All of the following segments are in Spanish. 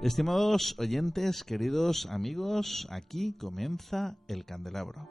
Estimados oyentes, queridos amigos, aquí comienza el candelabro.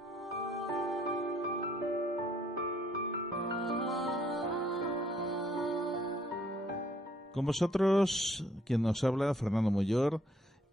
Con vosotros, quien nos habla, Fernando Muyor,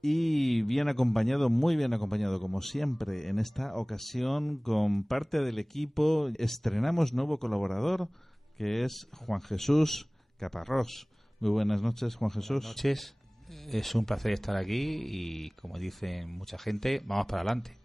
y bien acompañado, muy bien acompañado, como siempre, en esta ocasión, con parte del equipo, estrenamos nuevo colaborador, que es Juan Jesús Caparrós. Muy buenas noches, Juan Jesús. Buenas noches es un placer estar aquí y, como dicen mucha gente, vamos para adelante.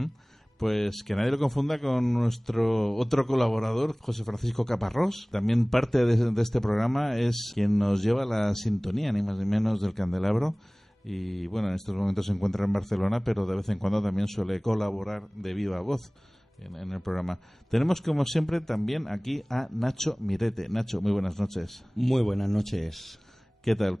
Pues que nadie lo confunda con nuestro otro colaborador, José Francisco Caparrós. También parte de, este programa es quien nos lleva la sintonía, ni más ni menos, del candelabro. Y bueno, en estos momentos se encuentra en Barcelona, pero de vez en cuando también suele colaborar de viva voz en, en, el programa. Tenemos, como siempre, también aquí a Nacho Mirete. Nacho, muy buenas noches. Muy buenas noches. ¿Qué tal?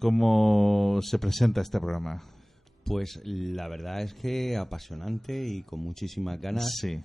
¿Cómo se presenta este programa? Pues la verdad es que apasionante y con muchísimas ganas. Sí.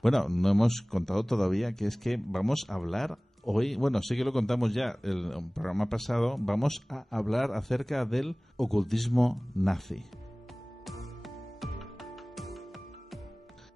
Bueno, no hemos contado todavía que es que vamos a hablar hoy, bueno, sí que lo contamos ya el programa pasado, vamos a hablar acerca del ocultismo nazi.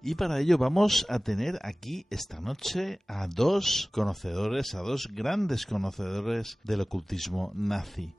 Y para ello vamos a tener aquí esta noche a dos conocedores, a dos grandes conocedores del ocultismo nazi.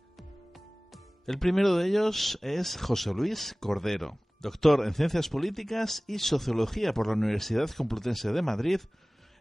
El primero de ellos es José Luis Cordero, doctor en Ciencias Políticas y Sociología por la Universidad Complutense de Madrid,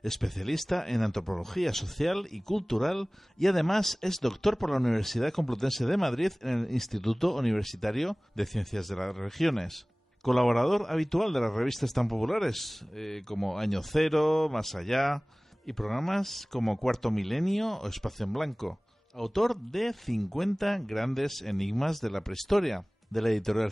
especialista en Antropología Social y Cultural y además es doctor por la Universidad Complutense de Madrid en el Instituto Universitario de Ciencias de las Regiones. Colaborador habitual de las revistas tan populares eh, como Año Cero, Más Allá y programas como Cuarto Milenio o Espacio en Blanco autor de 50 grandes enigmas de la prehistoria, de la editorial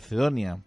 Cedonia.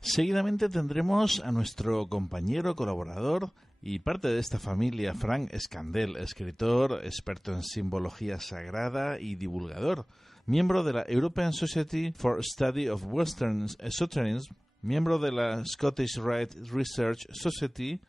Seguidamente tendremos a nuestro compañero colaborador y parte de esta familia, Frank Scandel, escritor, experto en simbología sagrada y divulgador, miembro de la European Society for Study of Western Esotericism, miembro de la Scottish Rite Research Society,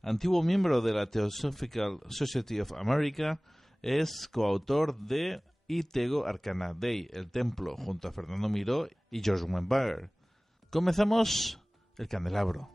antiguo miembro de la Theosophical Society of America, es coautor de Itego Arcana Day, El Templo, junto a Fernando Miró y George Wembager. Comenzamos el candelabro.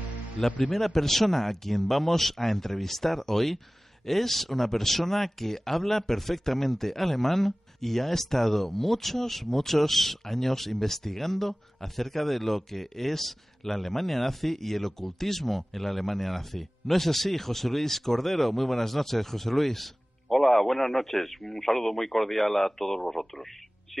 La primera persona a quien vamos a entrevistar hoy es una persona que habla perfectamente alemán y ha estado muchos, muchos años investigando acerca de lo que es la Alemania nazi y el ocultismo en la Alemania nazi. ¿No es así, José Luis Cordero? Muy buenas noches, José Luis. Hola, buenas noches. Un saludo muy cordial a todos vosotros. Sí,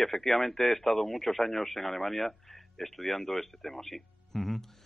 efectivamente he estado muchos años en Alemania estudiando este tema, sí.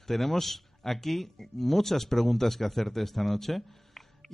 Tenemos aquí muchas preguntas que hacerte esta noche.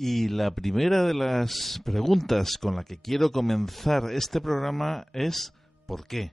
Y la primera de las preguntas con la que quiero comenzar este programa es ¿por qué?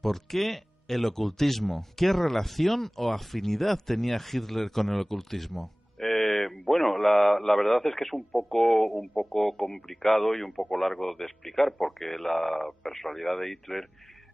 ¿Por qué el ocultismo? ¿Qué relación o afinidad tenía Hitler con el ocultismo? Eh, bueno, la, la, verdad es que es un poco, un poco complicado y un poco largo de explicar porque la personalidad de Hitler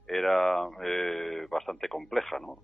era eh, bastante compleja, ¿no?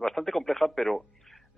Bastante compleja, pero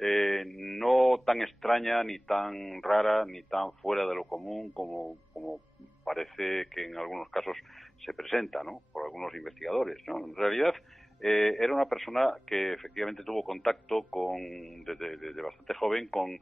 eh, no tan extraña, ni tan rara, ni tan fuera de lo común como, como parece que en algunos casos se presenta, ¿no? Por algunos investigadores, ¿no? En realidad, eh, era una persona que efectivamente tuvo contacto con, desde, bastante joven con,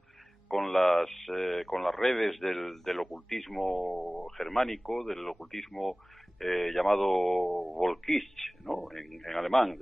con, las, eh, con las redes del, del, ocultismo germánico, del ocultismo eh, llamado Volkisch, ¿no? en, alemán,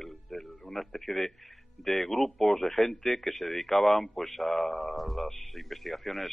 una especie de, de grupos de gente que se dedicaban pues a las investigaciones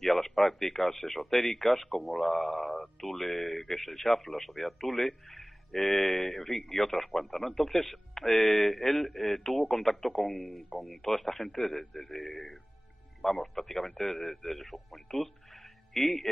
y a las prácticas esotéricas como la Thule Gesellschaft, la sociedad Thule, eh, en fin, y otras cuantas, ¿no? Entonces, eh, él eh, tuvo contacto con, con, toda esta gente desde, vamos, prácticamente desde, su juventud y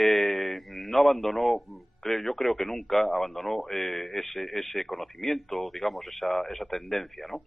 no abandonó, creo, yo creo que nunca abandonó ese, ese conocimiento, digamos, esa, esa tendencia, ¿no?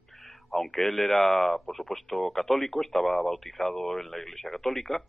Aunque él era, por supuesto, católico, estaba bautizado en la Iglesia Católica,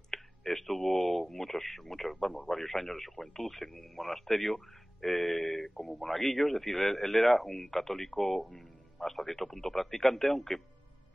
estuvo muchos, muchos, vamos, varios años de su juventud en un monasterio eh, como monaguillo, es decir, él, era un católico mm, hasta cierto punto practicante, aunque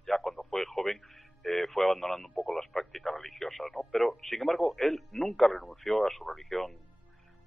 ya cuando fue joven eh, fue abandonando un poco las prácticas religiosas, ¿no? Pero, sin embargo, él nunca renunció a su religión,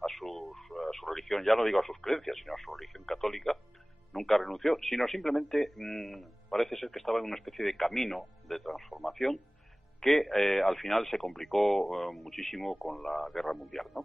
a, su religión, ya no digo a sus creencias, sino a su religión católica, nunca renunció, sino simplemente mm, parece ser que estaba en una especie de camino de transformación que eh, al final se complicó muchísimo con la guerra mundial, ¿no?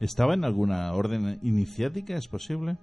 ¿Estaba en alguna orden iniciática, es posible?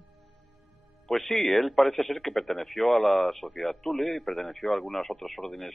Pues sí, él parece ser que perteneció a la sociedad Tule y perteneció a algunas otras órdenes,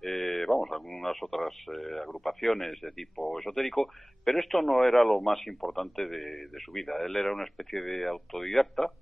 eh, vamos, algunas otras eh, agrupaciones de tipo esotérico, pero esto no era lo más importante de, de, su vida. Él era una especie de autodidacta,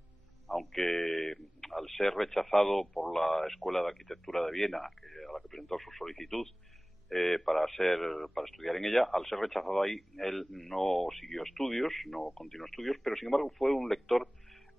aunque al ser rechazado por la Escuela de Arquitectura de Viena, que, a la que presentó su solicitud, eh, para ser para estudiar en ella. Al ser rechazado ahí, él no siguió estudios, no continuó estudios, pero sin embargo fue un lector,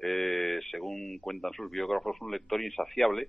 eh, según cuentan sus biógrafos, un lector insaciable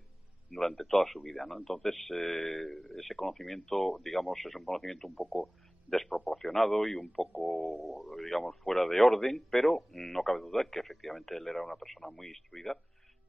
durante toda su vida, ¿no? Entonces eh, ese conocimiento, digamos, es un conocimiento un poco desproporcionado y un poco, digamos, fuera de orden, pero no cabe duda que efectivamente él era una persona muy instruida